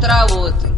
contra a outra.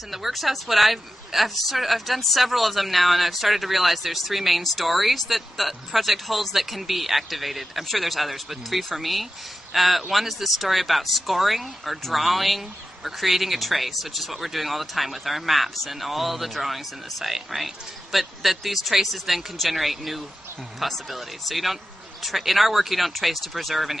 and the workshops what I've I've sort of, I've done several of them now and I've started to realize there's three main stories that the project holds that can be activated. I'm sure there's others, but mm-hmm. three for me. Uh, one is the story about scoring or drawing. Mm-hmm or creating a trace which is what we're doing all the time with our maps and all the mm-hmm. drawings in the site right? But that these traces then can generate new mm-hmm. possibilities. So you don't tra- in our work you don't trace to preserve and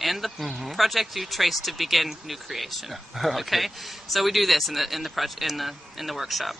end the mm-hmm. project you trace to begin new creation okay. so we do this in the in the project in the in the workshop.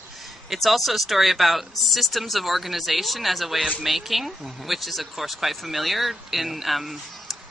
It's also a story about systems of organization as a way of making which is of course quite familiar in um,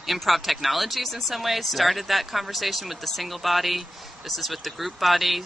improv technologies in some ways started that conversation with the single body this is with the group body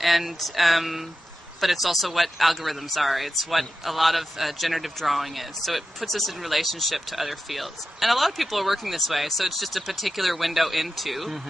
and um, but it's also what algorithms are. It's what a lot of uh, generative drawing is. So it puts us in relationship to other fields. And a lot of people are working this way, so it's just a particular window into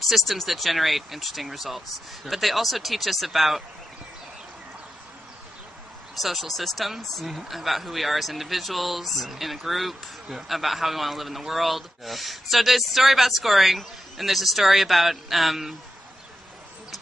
systems that generate interesting results. But they also teach us about social systems, about who we are as individuals, in a group, Yeah. about how we want to live in the world. So there's a story about scoring, and there's a story about um,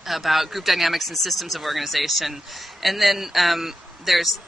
about group dynamics and systems of organization, and then um, there's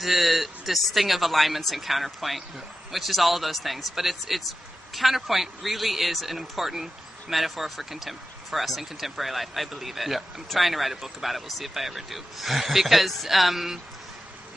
the this thing of alignments and counterpoint, which is all of those things. But it's it's counterpoint really is an important metaphor for contem- for us in contemporary life. I believe it. Yeah. I'm trying to write a book about it. We'll see if I ever do, because um,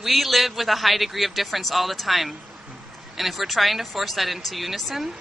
we live with a high degree of difference all the time, and if we're trying to force that into unison,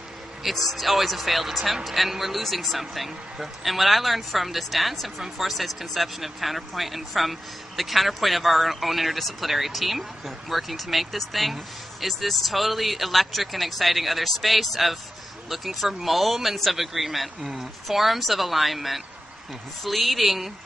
it's always a failed attempt, and we're losing something. Yeah. And what I learned from this dance and from Forsythe's conception of counterpoint and from the counterpoint of our own interdisciplinary team working to make this thing mm-hmm. is this totally electric and exciting other space of looking for moments of agreement, mm-hmm. forms of alignment, mm-hmm. fleeting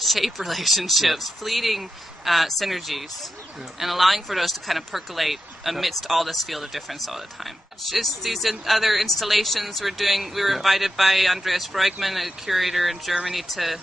shape relationships, fleeting uh, synergies, and allowing for those to kind of percolate amidst all this field of difference all the time. Just these in, other installations we're doing. We were Yeah. invited by Andreas Breugmann, a curator in Germany, to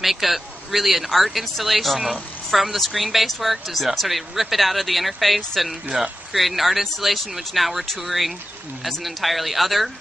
make a really an art installation Uh-huh. from the screen-based work to Yeah. sort of rip it out of the interface and Yeah. create an art installation, which now we're touring as an entirely other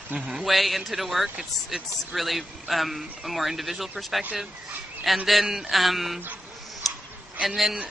way into the work. It's it's really um, a more individual perspective, and then um, and then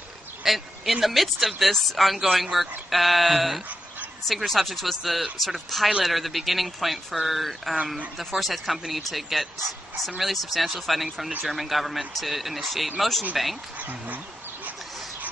and in the midst of this ongoing work. Uh, Synchronous Objects was the sort of pilot or the beginning point for um, the Forsythe Company to get some really substantial funding from the German government to initiate Motion Bank,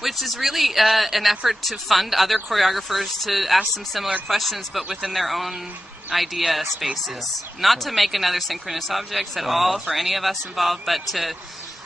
which is really uh, an effort to fund other choreographers to ask some similar questions, but within their own idea spaces. Not to make another Synchronous Objects at all for any of us involved, but to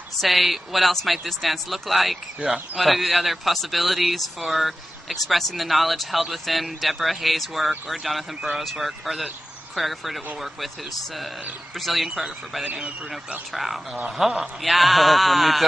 say what else might this dance look like? Yeah. What are the other possibilities for expressing the knowledge held within Deborah Hay's work or Jonathan Burrows' work or the choreographer that we'll work with who's a Brazilian choreographer by the name of Bruno Beltrao. Aha. Uh-huh. Yeah.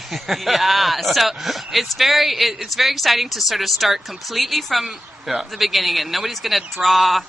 Yeah, so it's very it, it's very exciting to sort of start completely from Yeah. the beginning, and nobody's going to draw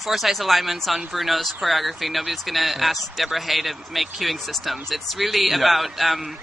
Forsythe's alignments on Bruno's choreography. Nobody's going to ask Deborah Hay to make cueing systems. It's really Yeah. about um,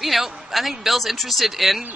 you know I think Bill's interested in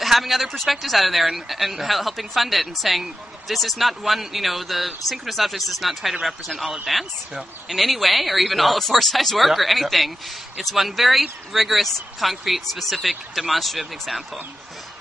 having other perspectives out of there and, and hel- helping fund it and saying this is not one you know the synchronous objects does not try to represent all of dance Yeah. in any way or even Yeah. all of Forsythe's work Yeah, or anything it's one very rigorous concrete specific demonstrative example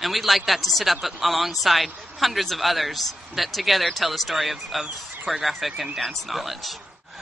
and we'd like that to sit up alongside hundreds of others that together tell the story of, of choreographic and dance knowledge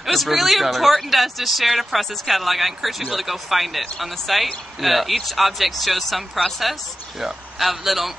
it was really catalog. important to us to share the process catalog. I encourage people Yeah. to go find it on the site. Yeah. Uh, each object shows some process Yeah. of little.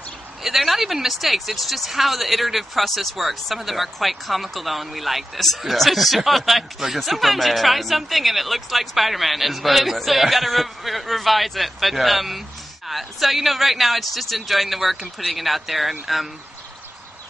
They're not even mistakes. It's just how the iterative process works. Some of them Yeah. are quite comical though, and we like this. Yeah. like, Like sometimes you try something and it looks like Spider-Man, and Spider-Man, so yeah. you got to re- re- revise it. But um, uh, so you know, right now it's just enjoying the work and putting it out there, and um,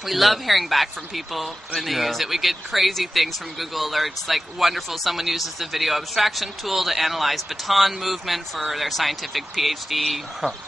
we love hearing back from people when they Yeah. use it. We get crazy things from Google Alerts, like wonderful. Someone uses the video abstraction tool to analyze baton movement for their scientific PhD,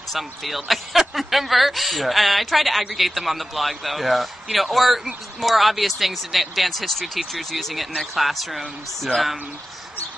some field I can't remember. Yeah. And I try to aggregate them on the blog, though. Yeah. You know, or m- more obvious things, dance history teachers using it in their classrooms. Yeah. Um,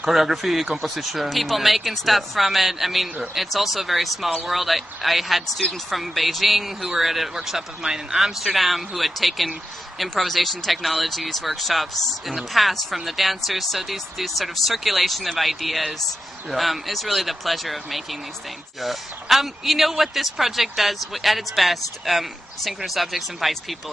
choreography, composition. people making stuff yeah. from it. I mean, Yeah. it's also a very small world. I, I had students from Beijing who were at a workshop of mine in Amsterdam who had taken improvisation technologies workshops in Mm. the past from the dancers. So these these sort of circulation of ideas Yeah. um, is really the pleasure of making these things. Yeah. Um, you know what this project does at its best? Um, Synchronous Objects invites people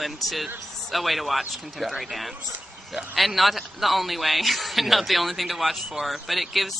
into a way to watch contemporary dance Yeah. and not the only way, and Yeah. not the only thing to watch for, but it gives,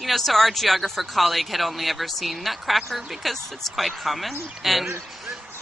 you know, so our geographer colleague had only ever seen Nutcracker because it's quite common, and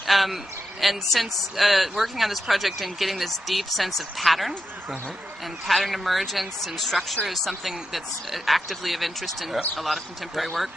um, and since uh, working on this project and getting this deep sense of pattern Mm-hmm. and pattern emergence and structure is something that's uh, actively of interest in Yeah. a lot of contemporary work.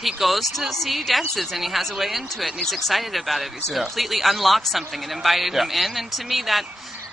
He goes to see dances and he has a way into it and he's excited about it. He's Yeah. completely unlocked something and invited Yeah. him in. And to me, that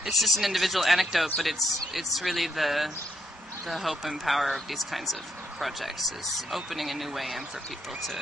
it's just an individual anecdote, but it's it's really the the hope and power of these kinds of projects is opening a new way in for people to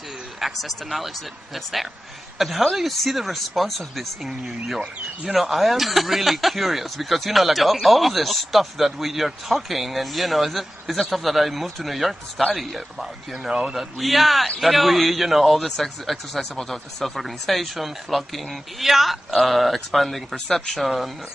to access the knowledge that, that's there. And how do you see the response of this in New York? You know, I am really curious because you know, like all, don't all this stuff that we are talking, and you know, is it is that stuff that I moved to New York to study about? You know, that we Yeah, you that know- we you know all this ex- exercise about self-organization, flocking, Yeah, uh, expanding perception.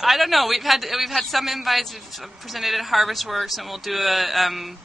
I don't know. We've had we've had some invites. We've presented at Harvestworks, and we'll do a um,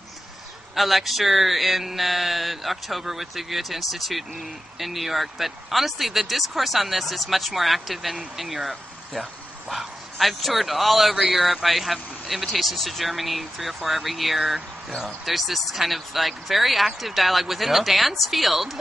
a lecture in uh, October with the Goethe Institute in, in New York. But honestly, the discourse on this is much more active in, in Europe. Yeah. Wow. I've toured all over Europe. I have invitations to Germany three or four every year. Yeah. There's this kind of like very active dialogue within Yeah. the dance field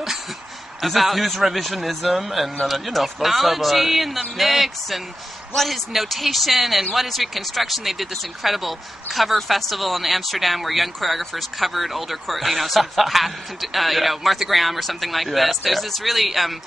Is about it huge revisionism and uh, you know, of course, of, uh, technology and the yeah. mix and what is notation and what is reconstruction. They did this incredible cover festival in Amsterdam where young choreographers covered older, chore- you know, sort of Pat, uh, you know, Martha Graham or something like Yeah, this. There's yeah. this really um,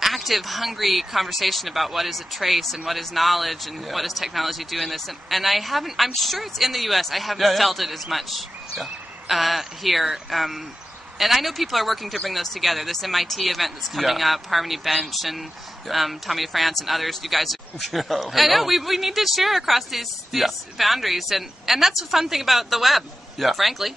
active, hungry conversation about what is a trace and what is knowledge and Yeah. what does technology do in this. And, and I haven't. I'm sure it's in the U.S. I haven't Yeah, yeah. felt it as much Yeah. uh, here. Um, and I know people are working to bring those together. This MIT event that's coming Yeah. up, Harmony Bench and Yeah. um, Tommy DeFrantz and others. You guys, You know, I know hello. we, we need to share across these these Yeah. boundaries, and and that's the fun thing about the web. Yeah. Frankly,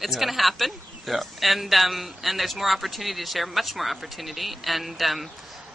it's Yeah. going to happen, Yeah. and um, and there's more opportunity to share, much more opportunity, and um,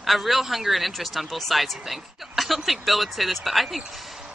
a real hunger and interest on both sides. I think. I don't think Bill would say this, but I think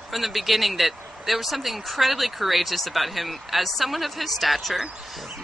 from the beginning that there was something incredibly courageous about him as someone of his stature,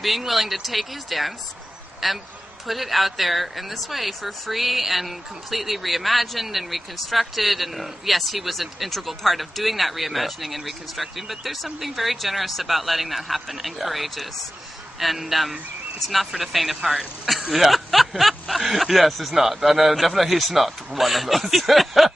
being willing to take his dance and put it out there in this way for free and completely reimagined and reconstructed. And yes, he was an integral part of doing that reimagining and reconstructing. But there's something very generous about letting that happen and Yeah. courageous. And um, it's not for the faint of heart. Yeah. yes, it's not. And uh, definitely he's not one of those.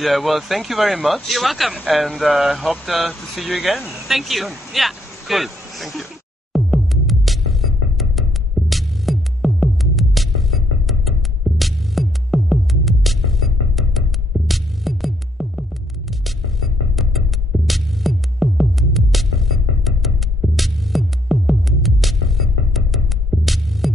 Yeah, well, thank you very much. You're welcome. And uh, hope to, to see you again. Thank you. soon. Yeah. Cool. Good. Thank you.